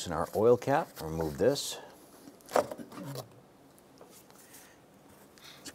loosen our oil cap, remove this. Let's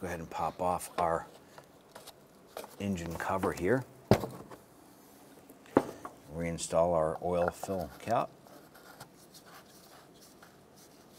go ahead and pop off our engine cover here. Reinstall our oil fill cap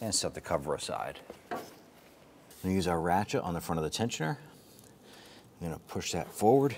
and set the cover aside. I'm use our ratchet on the front of the tensioner. I'm gonna push that forward.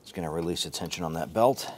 It's gonna release the tension on that belt,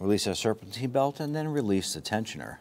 release our serpentine belt, and then release the tensioner.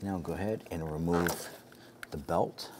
Now go ahead and remove the belt.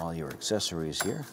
All your accessories here.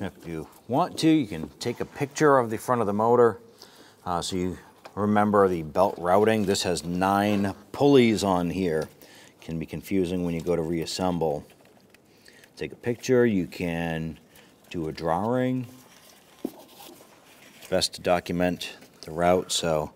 If you want to, you can take a picture of the front of the motor uh, so you remember the belt routing. This has nine pulleys on here. Can be confusing when you go to reassemble. Take a picture, you can do a drawing. It's best to document the route so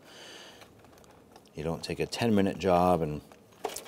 you don't take a 10 minute job and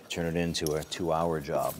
turn it into a two hour job.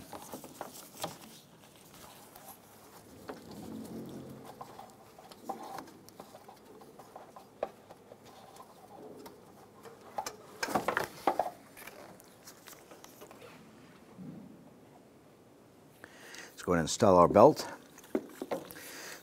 Let's go and install our belt.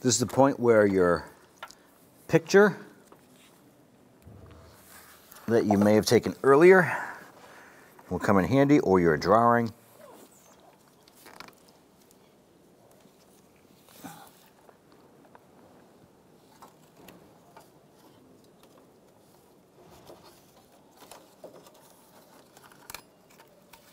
This is the point where your picture that you may have taken earlier will come in handy or your drawing.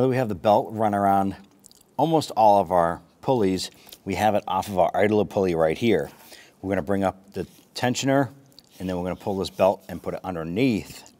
Now that we have the belt run around almost all of our pulleys, we have it off of our idler pulley right here. We're going to bring up the tensioner and then we're going to pull this belt and put it underneath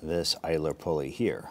this idler pulley here.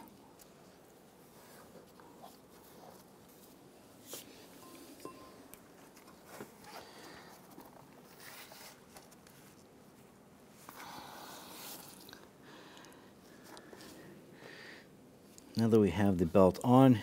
Now that we have the belt on,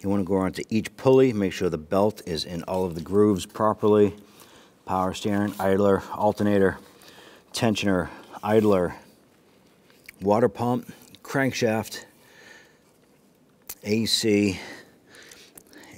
you want to go onto each pulley, make sure the belt is in all of the grooves properly. Power steering, idler, alternator, tensioner, idler, water pump, crankshaft, AC,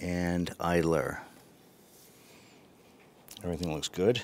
and idler. Everything looks good.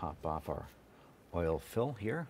Pop off our oil fill here.